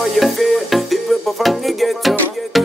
what you feel. The people from the ghetto.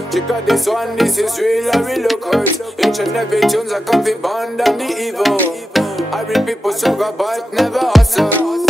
Check out this one, this is real, I real look hurt. Each and every tunes I come fi bond and the evil. I read people struggle but never hustle.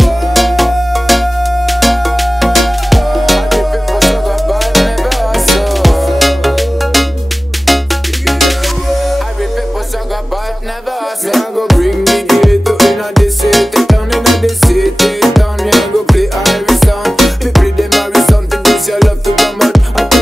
But never hustle. Me I go bring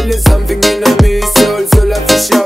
I tell you something inna me soul, soul official.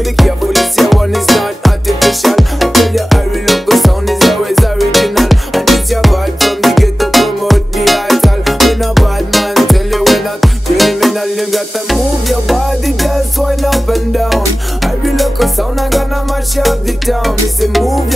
Be careful, this your one is not artificial. I tell you Irish local sound is always original. And this your vibe from the ghetto promote the idol. We no bad man, tell you we not criminal. You gotta move your body, just wind up and down. Irish local sound, I gonna mash up the town. Me say move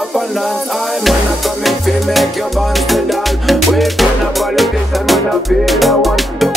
up and dance. I man, I come in fi make your bands to dance. Wait when I politics and when I feel I want.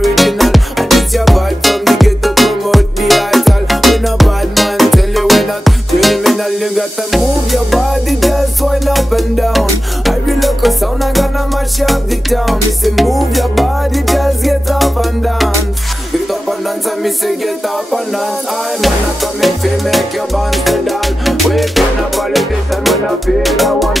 You gotta move your body, just wind up and down. Irish local sound, I gonna mash up the town. Me say move your body, just get up and dance. Get up and dance, and me say get up and dance. I man, I come in fi make your band to dance. Wait when I politics and when I feel I want.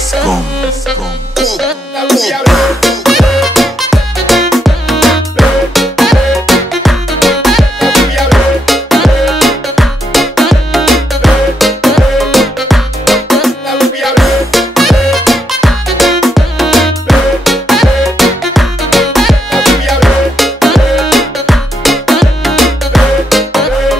Scum, scum. Attention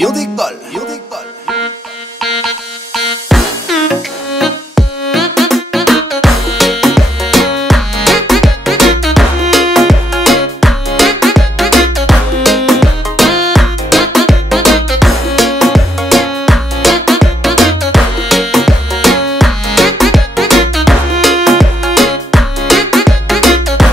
Music Ball. Music